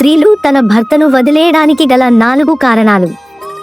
స్త్రీలు తన భర్తను వదిలేయడానికి గల నాలుగు కారణాలు.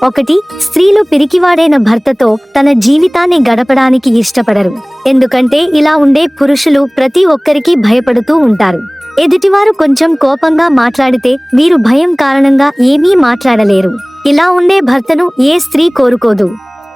ఒకటి స్త్రీలు పిరికివాడైన భర్తతో తన జీవితాన్ని గడపడానికి ఇష్టపడరు. ఎందుకంటే ఇలా ఉండే పురుషులు ప్రతి ఒక్కరికి భయపడుతూ ఉంటారు. ఎదుటివారు కొంచెం కోపంగా మాట్లాడితే వీరు భయం కారణంగా ఏమీ మాట్లాడలేరు. ఇలా ఉండే భర్తను ఏ స్త్రీ కోరుకోదు.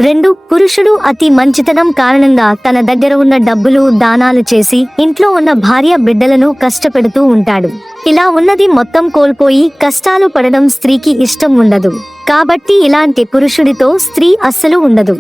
రెండు పురుషుడు అతి మంచితనం కారణంగా తన దగ్గర ఉన్న డబ్బులు దానాలు చేసి ఇంట్లో ఉన్న భార్య బిడ్డలను కష్టపెడుతూ ఉంటాడు. ఇలా ఉన్నది మొత్తం కోల్పోయి కష్టాలు పడడం స్త్రీకి ఇష్టం ఉండదు. కాబట్టి ఇలాంటి పురుషుడితో స్త్రీ అస్సలు ఉండదు.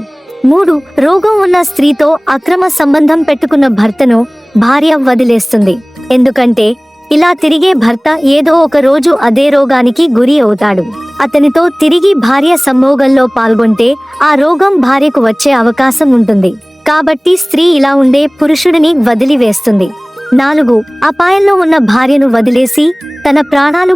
మూడు రోగం ఉన్న స్త్రీతో అక్రమ సంబంధం పెట్టుకున్న భర్తను భార్య వదిలేస్తుంది. ఎందుకంటే ఇలా తిరిగే భర్త ఏదో ఒక రోజు అదే రోగానికి గురి అవుతాడు. అతనితో తిరిగి భార్య సంభోగంలో పాల్గొంటే ఆ రోగం భార్యకు వచ్చే అవకాశం ఉంటుంది. కాబట్టి స్త్రీ ఇలా ఉండే పురుషుడిని వదిలివేస్తుంది. నాలుగు అపాయంలో ఉన్న భార్యను వదిలేసి తన ప్రాణాలు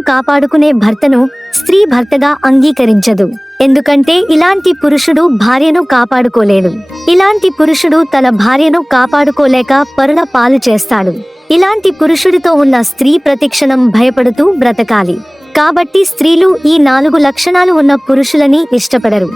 కాపాడుకునే భర్తను స్త్రీ భర్తగా అంగీకరించదు. ఎందుకంటే ఇలాంటి పురుషుడు భార్యను కాపాడుకోలేడు. ఇలాంటి పురుషుడు తన భార్యను కాపాడుకోలేక పరుల పాలు చేస్తాడు. ఇలాంటి పురుషుడితో ఉన్న స్త్రీ ప్రతిక్షణం భయపడుతూ బ్రతకాలి. కాబట్టి స్త్రీలు ఈ నాలుగు లక్షణాలు ఉన్న పురుషులని ఇష్టపడరు.